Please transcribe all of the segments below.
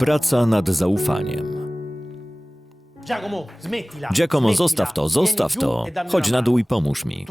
Praca nad zaufaniem. Giacomo, zostaw to, zostaw to. e Chodź na dół i pomóż mi.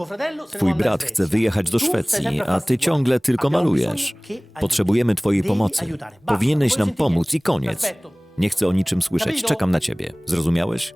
Twój brat chce wyjechać do Szwecji, a ty ciągle tylko malujesz. Potrzebujemy twojej pomocy. Powinieneś nam pomóc i koniec. Nie chcę o niczym słyszeć, czekam na ciebie. Zrozumiałeś?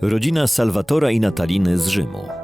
Rodzina Salwatora i Nataliny z Rzymu.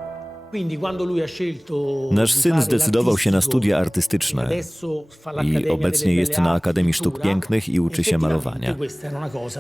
Nasz syn zdecydował się na studia e artystyczne fa i obecnie jest na Akademii Sztuk. Pięknych i uczy się malowania.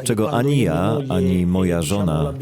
Czego ani e ja, ani moja diciamo, żona.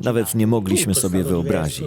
Nawet nie mogliśmy sobie wyobrazić.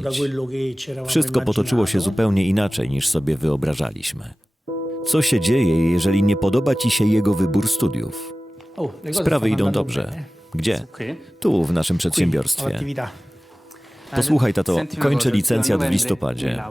Wszystko potoczyło się immaginato. zupełnie inaczej niż sobie wyobrażaliśmy. Co się dzieje, jeżeli nie podoba ci się jego wybór studiów? Oh, Sprawy idą dobrze. Gdzie? Tu, w naszym przedsiębiorstwie. Posłuchaj, tato, kończę licencjat w mi listopadzie,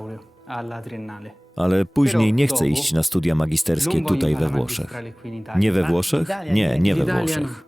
ale później nie chcę iść na studia magisterskie tutaj we Włoszech. Nie we Włoszech? Nie, nie. we Włoszech.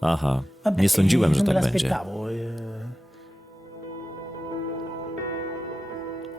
Aha, nie sądziłem, że tak będzie. eh.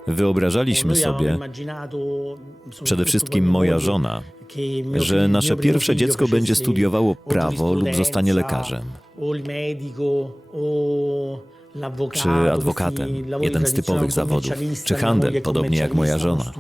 Wyobrażaliśmy sobie, przede wszystkim moja żona, że nasze pierwsze dziecko będzie studiowało prawo lub zostanie lekarzem. Czy adwokatem, jeden z typowych zawodów, czy handel, podobnie jak moja żona.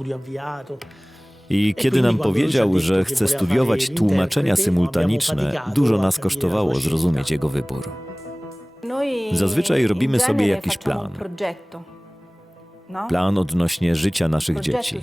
I kiedy nam powiedział, że chce studiować tłumaczenia symultaniczne, dużo nas kosztowało zrozumieć jego wybór. Noi Zazwyczaj robimy sobie jakiś plan. no? Plan odnośnie życia naszych dzieci.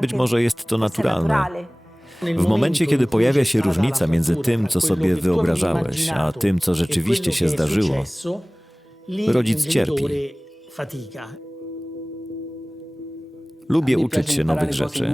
Być może jest to naturalne. W momencie, kiedy pojawia się różnica między tym, co sobie wyobrażałeś, a tym, co rzeczywiście się zdarzyło, rodzic cierpi. Lubię uczyć się nowych rzeczy.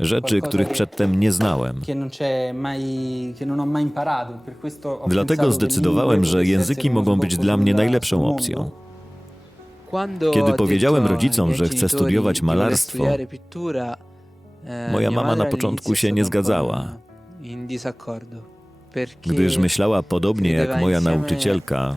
Rzeczy, których przedtem nie znałem. Dlatego zdecydowałem, że języki mogą być dla mnie najlepszą opcją. Kiedy powiedziałem rodzicom, że chcę studiować malarstwo, moja mama na początku się nie zgadzała, gdyż myślała podobnie jak moja nauczycielka,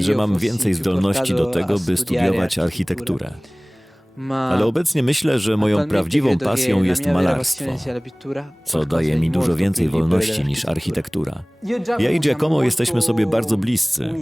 że mam więcej zdolności do tego, by studiować architekturę. Ale obecnie myślę, że moją prawdziwą pasją jest malarstwo, co daje mi dużo więcej wolności niż architektura. Ja i Giacomo jesteśmy sobie bardzo bliscy.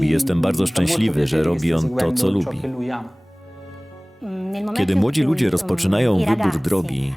I jestem bardzo szczęśliwy, że robi on to, co lubi. Kiedy młodzi ludzie rozpoczynają wybór drogi,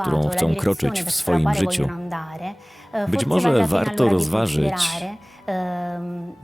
którą chcą kroczyć w swoim życiu, być może warto rozważyć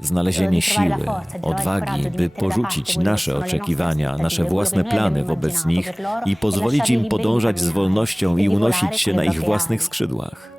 znalezienie siły, odwagi, by porzucić nasze oczekiwania, nasze własne plany wobec nich i pozwolić im podążać z wolnością i unosić się na ich własnych skrzydłach.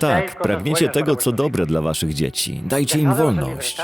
Tak, pragniecie tego, co dobre dla waszych dzieci. Dajcie im wolność.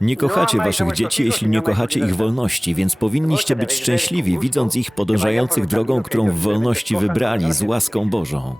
Nie kochacie waszych dzieci, jeśli nie kochacie ich wolności, więc powinniście być szczęśliwi, widząc ich podążających drogą, którą w wolności wybrali z łaską Bożą.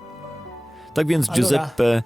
Tak więc Giuseppe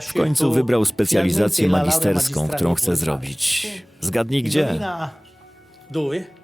w końcu wybrał specjalizację magisterską, którą chce zrobić. Zgadnij gdzie?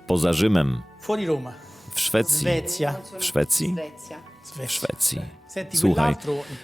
Poza Rzymem. W Szwecji. W Szwecji? W. Szwecji. Słuchaj,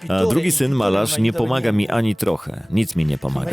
a drugi syn malarz nie pomaga mi ani trochę. Nic mi nie pomaga.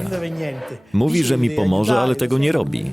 Mówi, że mi pomoże, ale tego nie robi.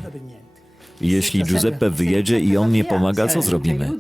Jeśli Giuseppe wyjedzie i on nie pomaga, co zrobimy?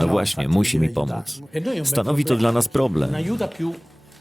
No właśnie, musi mi pomóc. Bel Stanowi to dla nas problem.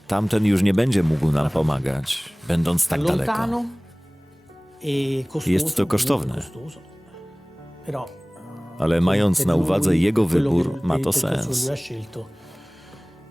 Tamten już nie będzie mógł nam pomagać, będąc tak daleko. e. Jest to kosztowne. Ale mając na uwadze jego wybór, ma to sens.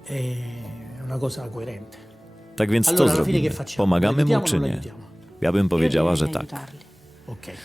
È una cosa coerente. Tak więc co Allora, fine zrobimy? Pomagamy mu czy nie? Ja bym powiedziała, że tak.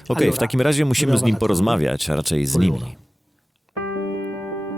Okej, w takim razie musimy z nim porozmawiać, a raczej z nimi.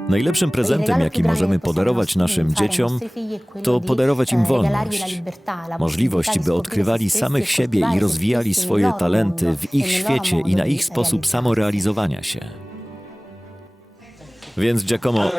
Najlepszym prezentem, jaki możemy podarować naszym dzieciom, to podarować im wolność, możliwość, by odkrywali samych siebie i rozwijali swoje talenty w ich świecie i na ich sposób samorealizowania się. Więc Giacomo,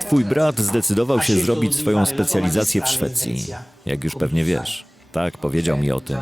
twój brat zdecydował się zrobić swoją specjalizację w Szwecji, jak już pewnie wiesz. Tak, powiedział mi o tym.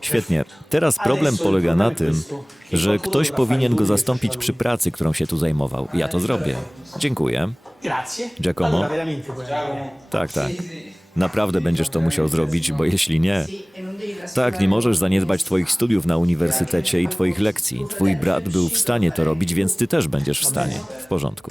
Świetnie. Teraz problem polega na tym, że ktoś powinien go zastąpić przy pracy, którą się tu zajmował. Ja to zrobię. Dziękuję. Giacomo? Tak, tak. Naprawdę będziesz to musiał zrobić, bo jeśli nie. Tak, nie możesz zaniedbać Twoich studiów na uniwersytecie i Twoich lekcji. Twój brat był w stanie to robić, więc Ty też będziesz w stanie. W porządku.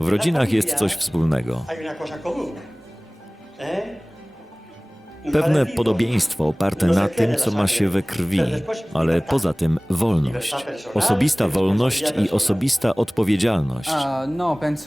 W rodzinach jest coś wspólnego. Pewne podobieństwo oparte na tym, co ma się we krwi, ale poza tym wolność. Osobista wolność i osobista odpowiedzialność.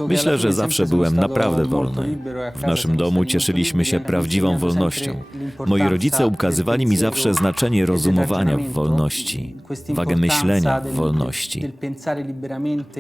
Myślę, że zawsze byłem naprawdę wolny. W naszym domu cieszyliśmy się prawdziwą wolnością. Moi rodzice ukazywali mi zawsze znaczenie rozumowania w wolności, wagę myślenia w wolności.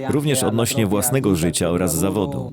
Również odnośnie własnego życia oraz zawodu.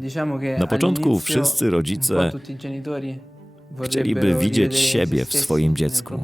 Na początku wszyscy rodzice chcieliby widzieć siebie w swoim dziecku.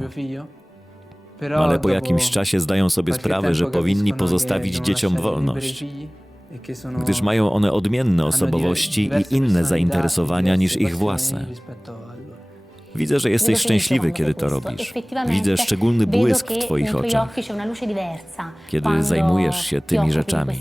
Ale po jakimś czasie zdają sobie sprawę, tempo że powinni pozostawić dzieciom wolność, gdyż mają one odmienne hanno osobowości i inne zainteresowania niż ich własne. Widzę, że jesteś szczęśliwy, kiedy to robisz. Widzę szczególny błysk w Twoich oczach, kiedy zajmujesz się tymi rzeczami.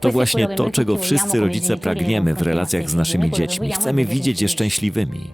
To właśnie to, czego wszyscy rodzice pragniemy w relacjach z naszymi dziećmi. Chcemy widzieć je szczęśliwymi.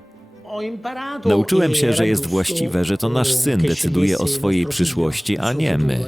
Nauczyłem się, że jest właściwe, że to nasz syn decyduje o swojej przyszłości, a nie my.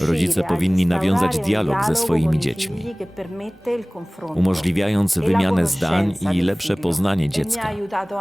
e. Rodzice powinni nawiązać dialog ze swoimi dziećmi, umożliwiając wymianę zdań i lepsze poznanie dziecka.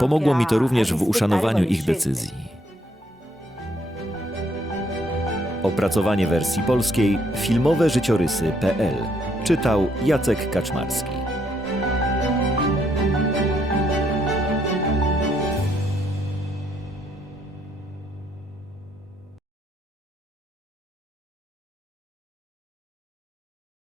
Pomogło mi to również w uszanowaniu ich decyzji. Opracowanie wersji polskiej filmowe życiorysy.pl Czytał Jacek Kaczmarski.